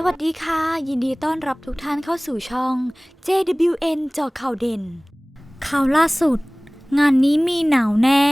สวัสดีค่ะ ยินดีต้อนรับทุกท่านเข้าสู่ช่อง JWN เจอข่าวเด่น ข่าวล่าสุด งานนี้มีหนาวแน่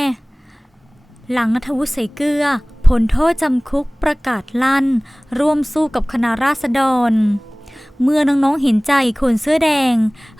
หลังนัทวุฒิใสเกลือ ผลโทษจำคุกประกาศลั่น ร่วมสู้กับคณะราษฎร เมื่อน้องๆเห็นใจคนเสื้อแดง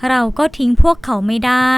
เราก็ทิ้งพวกเขาไม่ได้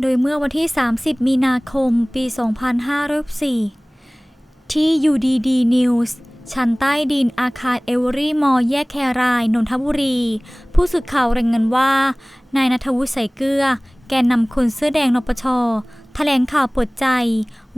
โดยเมื่อวันที่ 30 มีนาคมปี 2504ที่ UDD News ชั้นใต้ดินอาคารเอเวอรี่มอลแยกแคราย นนทบุรี ผู้สื่อข่าวรายงานว่า นายนัทวุฒิใส่เกลือ แกนนำคนเสื้อแดงนปชแถลงข่าวปิดใจ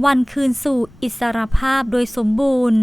วันคืนสู่อิสรภาพโดยสมบูรณ์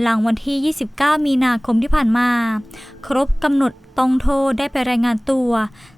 หลังวันที่ 29 มีนาคมที่ผ่านมา ครบกำหนดต้องโทษได้ไปรายงานตัว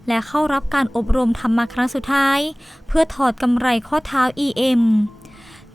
และเข้ารับการอบรมธรรมะครั้งสุดท้าย เพื่อถอดกำไรข้อเท้า EM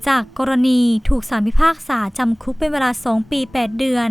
จากกรณีถูกสารพิพากษาจำคุกเป็นเวลา 2 ปี 8 เดือน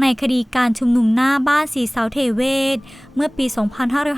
ในคดีการชุมนุมหน้าบ้านสีเสาเทเวศ เมื่อปี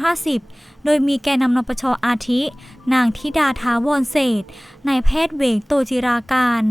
2550 โดยมีแกนนำนปชอาทิ นางธิดาทาวรเศษนายแพทย์เวงโตจิราการ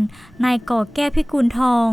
นายก่อแก้พิกุลทอง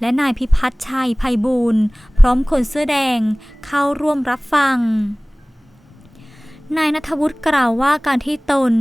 และนายพิพัฒน์ชัยไพบูลย์พร้อมคนเสื้อแดงเข้าร่วมรับฟัง นายนัทวุฒิกล่าวว่าการที่ตน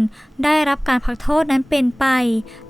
ได้รับการพักโทษนั้นเป็นไป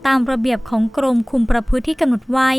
ตามระเบียบของกรมคุมประพฤติที่กำหนดไว้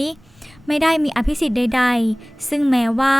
ไม่ได้มีอภิสิทธิ์ใด ๆ ซึ่งแม้ว่า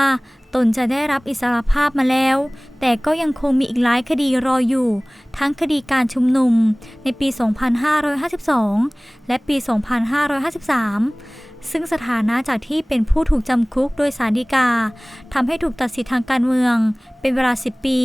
ตนจะได้รับอิสรภาพมาแล้ว แต่ก็ยังคงมีอีกหลายคดีรออยู่ ทั้งคดีการชุมนุมในปี 2552 และปี 2553ซึ่งสถานะจากที่เป็นผู้ถูกจำคุกโดยสารดีกาทำให้ถูกตัดสิทธิทางการเมือง เป็นเวลา 10 ปี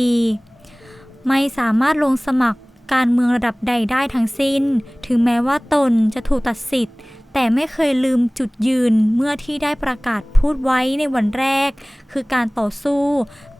ไม่สามารถลงสมัครการเมืองระดับใดได้ทั้งสิ้น ถึงแม้ว่าตนจะถูกตัดสิทธิ์ แต่ไม่เคยลืมจุดยืนเมื่อที่ได้ประกาศพูดไว้ในวันแรก คือการต่อสู้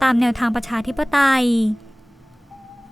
ตามแนวทางประชาธิปไตย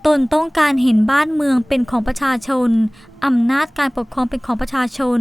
ตนต้องการเห็นบ้านเมืองเป็นของประชาชน อำนาจการปกครองเป็นของประชาชน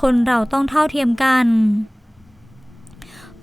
คนเราต้องเท่าเทียมกัน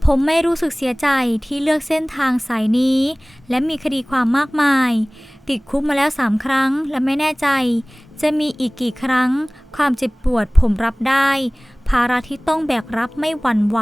ผมไม่รู้สึกเสียใจที่เลือกเส้นทางสายนี้ และมีคดีความมากมายติดคุกมาแล้วสามครั้ง และไม่แน่ใจ จะมีอีกกี่ครั้ง ความเจ็บปวดผมรับได้ ภาระที่ต้องแบกรับไม่หวั่นไหว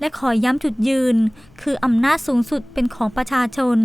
และขอย้ำจุดยืน คืออำนาจสูงสุดเป็นของประชาชน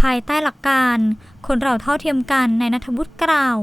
ภายใต้หลักการ คนเราเท่าเทียมกันในนัทวุฒิกล่าว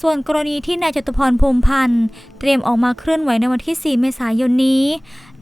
ส่วนกรณีที่นายจตุพรพรมพันธ์ เตรียมออกมาเคลื่อนไหวในวันที่ 4 เมษายนนี้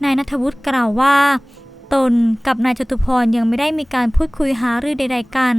นายนัทวุฒิกล่าวว่า ตนกับนายจตุพรยังไม่ได้มีการพูดคุยหารือใด ๆกัน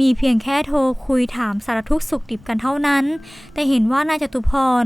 มีเพียงแค่โทรคุยถามสารทุกข์สุขดิบกันเท่านั้น แต่เห็นว่านายจตุพร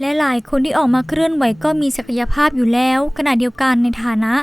และหลายคนที่ออกมาเคลื่อนไหวก็มีศักยภาพอยู่แล้ว ขณะเดียวกันในฐานะ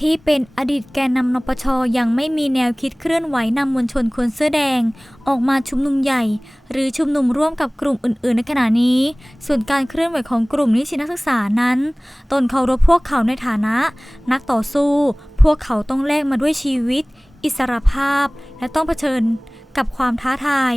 ที่เป็นอดีตแกนนำนปชยังไม่มีแนวคิดเคลื่อนไหวนำมวลชนคนเสื้อแดง ออกมาชุมนุมใหญ่ หรือชุมนุมร่วมกับกลุ่มอื่น ๆ ในขณะนี้ ส่วนการเคลื่อนไหวของกลุ่มนิสิตนักศึกษานั้น ตนเคารพพวกเขาในฐานะ นักต่อสู้ พวกเขาต้องแลกมาด้วยชีวิต อิสรภาพ และต้องเผชิญกับความท้าทาย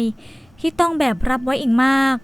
ที่ต้องแบกรับไว้อีกมาก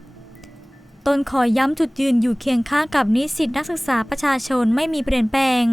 ตนขอย้ำจุดยืนอยู่เคียงข้างกับนิสิตนักศึกษาประชาชนไม่มีเปลี่ยนแปลง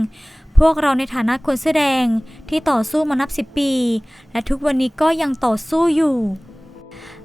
พวกเราในฐานะคนเสื้อแดงที่ต่อสู้มานับสิบปี และทุกวันนี้ก็ยังต่อสู้อยู่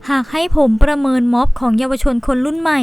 หากให้ผมประเมินม็อบของเยาวชนคนรุ่นใหม่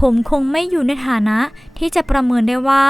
ผมคงไม่อยู่ในฐานะที่จะประเมินได้ว่า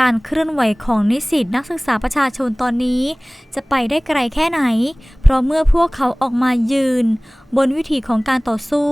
การเคลื่อนไหวของนิสิตนักศึกษาประชาชนตอนนี้ จะไปได้ไกลแค่ไหน เพราะเมื่อพวกเขาออกมายืนบนวิถีของการต่อสู้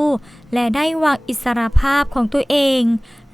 และได้วางอิสรภาพของตัวเอง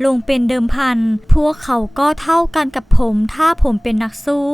ลงเป็นเดิมพัน พวกเขาก็เท่ากันกับผม ถ้าผมเป็นนักสู้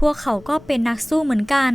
พวกเขาก็เป็นนักสู้เหมือนกัน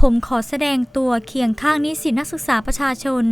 ผมขอแสดงตัวเคียงข้างนิสิตนักศึกษาประชาชน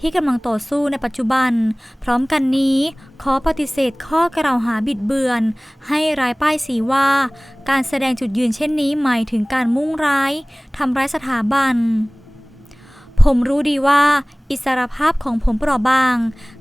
ที่กำลังต่อสู้ในปัจจุบัน พร้อมกันนี้ขอปฏิเสธข้อกล่าวหาบิดเบือน ให้รายป้ายสีว่า การแสดงจุดยืนเช่นนี้หมายถึงการมุ่งร้ายทำร้ายสถาบัน ผมรู้ดีว่าอิสรภาพของผมเปราะบาง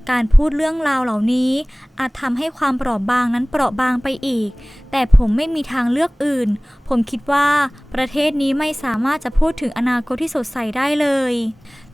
การพูดเรื่องราวเหล่านี้ อาจทำให้ความเปราะบางนั้นเปราะบางไปอีก แต่ผมไม่มีทางเลือกอื่น ผมคิดว่าประเทศนี้ไม่สามารถจะพูดถึงอนาคตที่สดใสได้เลย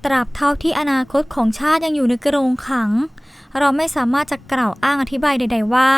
ตราบเท่าที่อนาคตของชาติยังอยู่ในกรงขัง เราไม่สามารถจะกล่าวอ้างอธิบายใด ๆ ว่า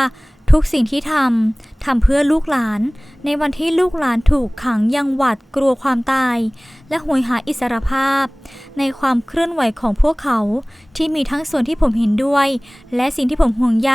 ทุกสิ่งที่ทำทำเพื่อลูกหลาน ในวันที่ลูกหลานถูกขังยังหวาดกลัวความตาย และหวยหาอิสรภาพ ในความเคลื่อนไหวของพวกเขาที่มีทั้งส่วนที่ผมเห็นด้วย และสิ่งที่ผมห่วงใย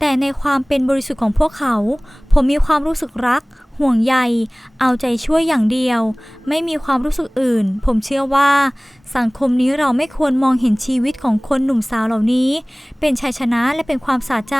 แต่ในความเป็นบริสุทธิ์ของพวกเขา ผมมีความรู้สึกรัก ห่วงใย เอาใจช่วยอย่างเดียว ไม่มีความรู้สึกอื่น ผมเชื่อว่า สังคมนี้เราไม่ควรมองเห็นชีวิตของคนหนุ่มสาวเหล่านี้ เป็นชัยชนะและเป็นความสาใจ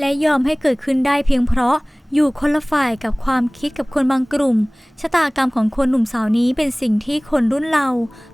และยอมให้เกิดขึ้นได้เพียงเพราะอยู่คนละฝ่ายกับความคิดกับคนบางกลุ่ม ชะตากรรมของคนหนุ่มสาวนี้เป็นสิ่งที่คนรุ่นเรา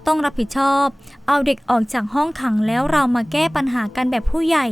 ต้องรับผิดชอบ เอาเด็กออกจากห้องขังแล้วเรามาแก้ปัญหากันแบบผู้ใหญ่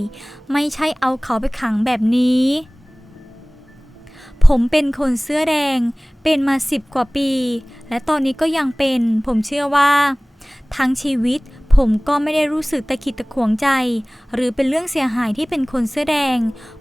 ไม่ใช่เอาเขาไปขังแบบนี้ ผมเป็นคนเสื้อแดง เป็นมาสิบกว่าปี และตอนนี้ก็ยังเป็น ผมเชื่อว่า ทั้งชีวิตผมก็ไม่ได้รู้สึกตะขิดตะขวงใจ หรือเป็นเรื่องเสียหายที่เป็นคนเสื้อแดง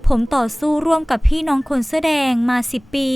ผมต่อสู้ร่วมกับพี่น้องคนเสื้อแดงมาสิบปี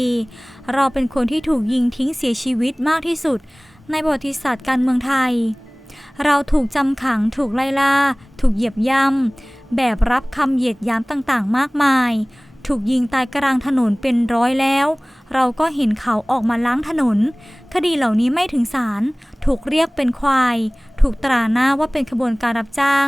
เราเป็นคนที่ถูกยิงทิ้งเสียชีวิตมากที่สุด ในประวัติศาสตร์การเมืองไทย เราถูกจำขังถูกไล่ล่า ถูกเหยียบย่ำแบบรับคำเหยียดยามต่างๆ มากมาย ถูกยิงตายกลางถนนเป็นร้อยแล้ว เราก็เห็นเขาออกมาล้างถนน คดีเหล่านี้ไม่ถึงศาลถูกเรียกเป็นควาย ถูกตราหน้าว่าเป็นขบวนการรับจ้าง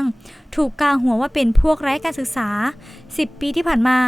ถูกกาหัวว่าเป็นพวกไร้การศึกษา 10 ปีที่ผ่านมา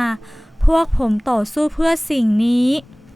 พวกผมต่อสู้เพื่อสิ่งนี้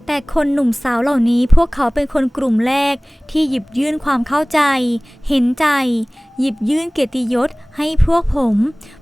แต่คนหนุ่มสาวเหล่านี้พวกเขาเป็นคนกลุ่มแรกที่หยิบยื่นความเข้าใจ เห็นใจ หยิบยื่นเกียรติยศให้พวกผม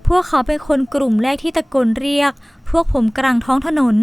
พวกเขาเป็นคนกลุ่มแรกที่ตะโกนเรียก พวกผมกลางท้องถนน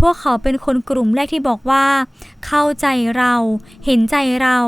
พวกเขาเป็นคนกลุ่มแรกที่บอกว่า เข้าใจเรา เห็นใจเรา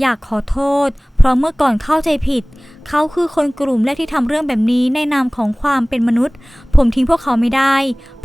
อยากขอโทษ เพราะเมื่อก่อนเข้าใจผิด เขาคือคนกลุ่มแรกที่ทำเรื่องแบบนี้ในนามของความเป็นมนุษย์ ผมทิ้งพวกเขาไม่ได้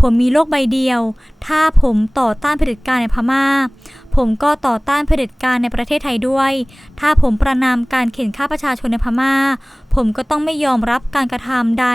ผมมีโลกใบเดียว ถ้าผมต่อต้านเผด็จการในพม่า ผมก็ต่อต้านเผด็จการในประเทศไทยด้วย ถ้าผมประนามการเข็นฆ่าประชาชนในพม่า ผมก็ต้องไม่ยอมรับการกระทำใด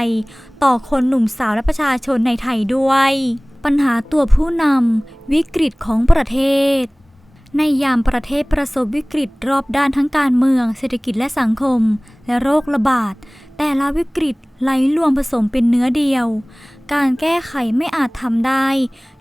ต่อคนหนุ่มสาวและประชาชนในไทยด้วย ปัญหาตัวผู้นำวิกฤตของประเทศ ในยามประเทศประสบวิกฤตรอบด้านทั้งการเมือง เศรษฐกิจและสังคม และโรคระบาด แต่ละวิกฤตไหลรวมผสมเป็นเนื้อเดียว การแก้ไขไม่อาจทำได้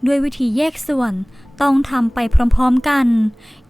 ด้วยวิธีแยกส่วนต้องทำไปพร้อมๆกัน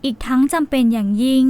อีกทั้งจำเป็นอย่างยิ่ง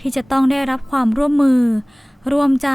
ที่จะต้องได้รับความร่วมมือ ร่วมใจ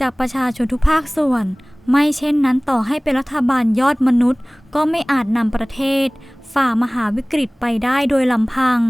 จากประชาชนทุกภาคส่วน ไม่เช่นนั้นต่อให้เป็นรัฐบาลยอดมนุษย์ ก็ไม่อาจนำประเทศ ฝ่ามหาวิกฤตไปได้โดยลำพัง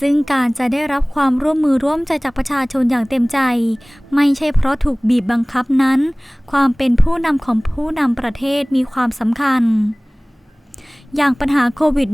ซึ่งการจะได้รับความร่วมมือร่วมใจจากประชาชนอย่างเต็มใจ ไม่ใช่เพราะถูกบีบบังคับนั้น ความเป็นผู้นำของผู้นำประเทศมีความสำคัญอย่างปัญหาโควิด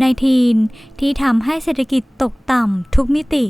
-19 ที่ทำให้เศรษฐกิจตกต่ำทุกมิติ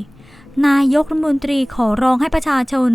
นายกรัฐมนตรีขอร้องให้ประชาชน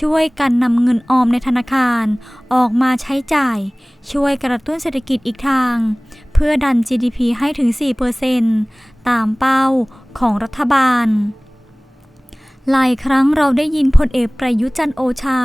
ช่วยกันนำเงินออมในธนาคาร ออกมาใช้จ่าย ช่วยกระตุ้นเศรษฐกิจอีกทาง เพื่อดัน GDP ให้ถึง 4%ตามเป้าของรัฐบาล หลายครั้งเราได้ยินพลเอกประยุจันโอชา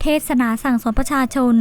เทศนาสั่งสอนประชาชน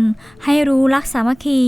ให้รู้รักสามัคคี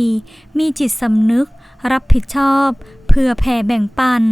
มีจิตสำนึก รับผิดชอบ เพื่อแผ่แบ่งปัน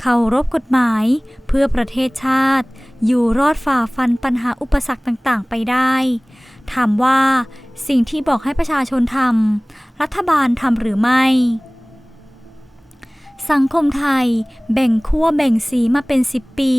เคารพกฎหมาย เพื่อประเทศชาติ อยู่รอดฝ่าฟันปัญหาอุปสรรคต่างๆ ไปได้ถามว่าสิ่งที่บอกให้ประชาชนทำรัฐบาลทำหรือไม่ สังคมไทยแบ่งขั้วแบ่งสีมาเป็น 10 ปี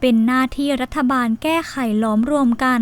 เป็นหน้าที่รัฐบาลแก้ไขล้อมรวมกัน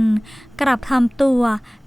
กลับทำตัว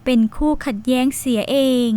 เป็นคู่ขัดแย้งเสียเอง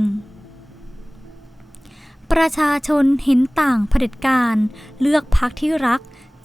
ประชาชนเห็นต่างเผด็จการ เลือกพักที่รัก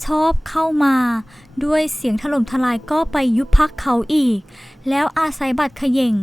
ชอบเข้ามา ด้วยเสียงถล่มทลายก็ไปยุบพักเขาอีก แล้วอาศัยบัตรเขย่ง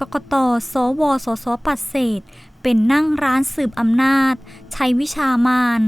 กกตสวสสปัดเศษ เป็นนั่งร้านสืบอำนาจ ใช้วิชามาน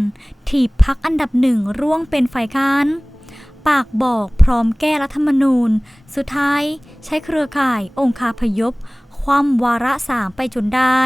ถีบพักอันดับหนึ่งร่วงเป็นฝ่ายค้านปากบอกพร้อมแก้รัฐธรรมนูญ สุดท้ายใช้เครือข่ายองคาพยพ คว่ำวาระสามไปจนได้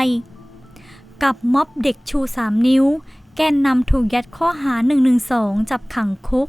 กับม็อบเด็กชูสามนิ้ว แกนนำถูกยัดข้อหา 112 จับขังคุก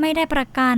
ไม่ได้ประกัน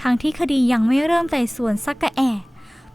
ทั้งที่คดียังไม่เริ่มไต่สวนสักกะแอะ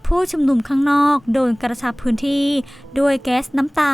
ผู้ชุมนุมข้างนอกโดนกระชับพื้นที่ด้วยแก๊สน้ำตา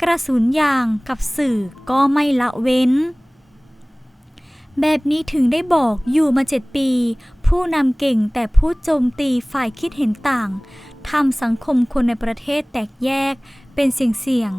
กระสุนยางกับสื่อก็ไม่ละเว้น แบบนี้ถึงได้บอกอยู่มาเจ็ดปี ผู้นำเก่งแต่ผู้โจมตีฝ่ายคิดเห็นต่างทำสังคมคนในประเทศแตกแยกเป็นเสี่ยง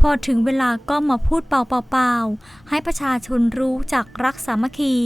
พอถึงเวลาก็มาพูดเปล่าๆให้ประชาชนรู้จักรักสามัคคี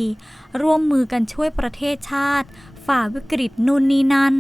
ร่วมมือกันช่วยประเทศชาติ ฝ่าวิกฤตนู่นนี่นั่น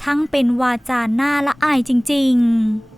ช่างเป็นวาจาหน้าละอายจริง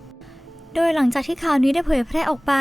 ๆ โดยหลังจากที่ข่าวนี้ได้เผยแพร่ออกไป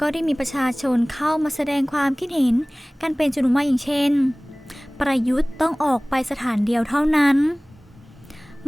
ก็ได้มีประชาชนเข้ามาแสดงความคิดเห็น กันเป็นจำนวนมากอย่างเช่น ประยุทธ์ต้องออกไปสถานเดียวเท่านั้น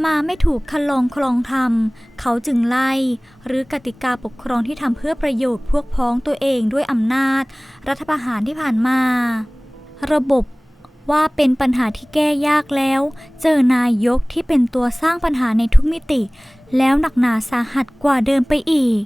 มาไม่ถูกคันลองคลองทำเขาจึงไล่ หรือกติกาปกครองที่ทำเพื่อประโยชน์พวกพ้องตัวเองด้วยอำนาจ รัฐประหารที่ผ่านมา ระบบว่าเป็นปัญหาที่แก้ยากแล้ว เจอนายกที่เป็นตัวสร้างปัญหาในทุกมิติ แล้วหนักหนาสาหัสกว่าเดิมไปอีก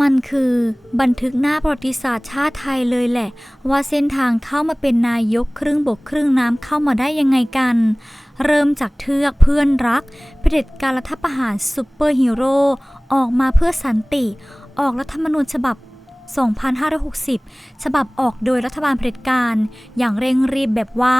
มันคือบันทึกหน้าประวัติศาสตร์ชาติไทยเลยแหละ ว่าเส้นทางเข้ามาเป็นนายกครึ่งบกครึ่งน้ำเข้ามาได้ยังไงกัน เริ่มจากเทือกเพื่อนรักเผด็จการรัฐประหารซูเปอร์ฮีโร่ออกมาเพื่อสันติ ออกรัฐธรรมนูญฉบับ 2560 ฉบับออกโดยรัฐบาลเผด็จการ อย่างเร่งรีบแบบว่า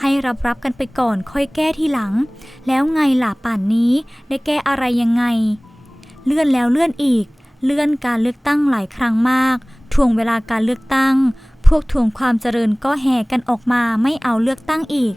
ให้รับรับกันไปก่อนค่อยแก้ทีหลัง แล้วไงล่ะป่านนี้ได้แก้อะไรยังไง เลื่อนแล้วเลื่อนอีก เลื่อนการเลือกตั้งหลายครั้งมากทวงเวลาการเลือกตั้งพวกทวงความเจริญก็แห่กันออกมาไม่เอาเลือกตั้งอีก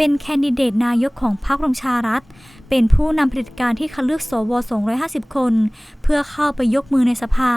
เป็นแคนดิเดตนายกของพรรคประชารัฐ เป็นผู้นำผด็จการที่คัดเลือกสว 250 คน เพื่อเข้าไปยกมือในสภา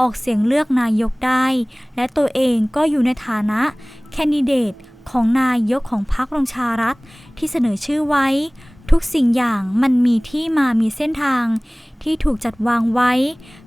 ออกเสียงเลือกนายกได้ และตัวเองก็อยู่ในฐานะแคนดิเดตของนายกของพรรคประชารัฐ ที่เสนอชื่อไว้ ทุกสิ่งอย่างมันมีที่มามีเส้นทาง ที่ถูกจัดวางไว้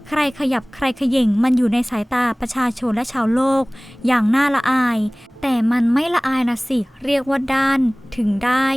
ใครขยับใครขย่งมันอยู่ในสายตาประชาชนและชาวโลก อย่างน่าละอาย แต่มันไม่ละอายนะสิ เรียกว่าด้านถึงได้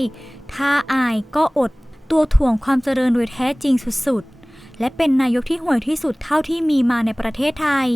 ถ้าอายก็อดตัวถ่วงความเจริญโดยแท้จริงสุดๆ และเป็นนายกที่ห่วยที่สุดเท่าที่มีมาในประเทศไทย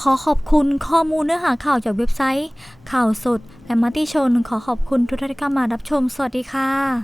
ขอขอบคุณข้อมูลเนื้อหาข่าวจากเว็บไซต์ ข่าวสด และมติชน ขอขอบคุณทุกท่านที่เข้ามารับชม สวัสดีค่ะ